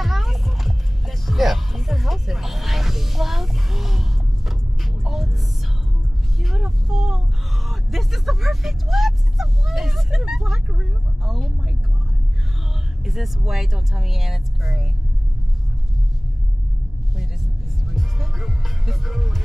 this a house? Yeah. These are houses. Oh Love. Oh, it's so beautiful. This is the perfect what? It's a white house and a black roof. Oh my god. Is this white? Don't tell me, and it's gray. Wait, isn't this what you said? This, what?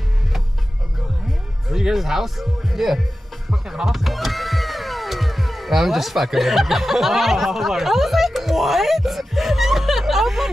Is you guys' house? Yeah. Fucking awesome. I'm just fucking with you. Oh, I was like, I was like, what? I'm about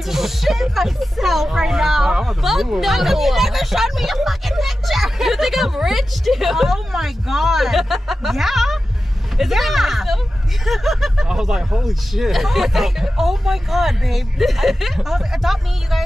to shit myself right oh, now. Fuck no. You never showed me a fucking picture. You think I'm rich too? Oh my god. Yeah. Is Yeah. it nice though? I was like, holy shit. Oh my god, babe. I, I, was, I thought me, you guys.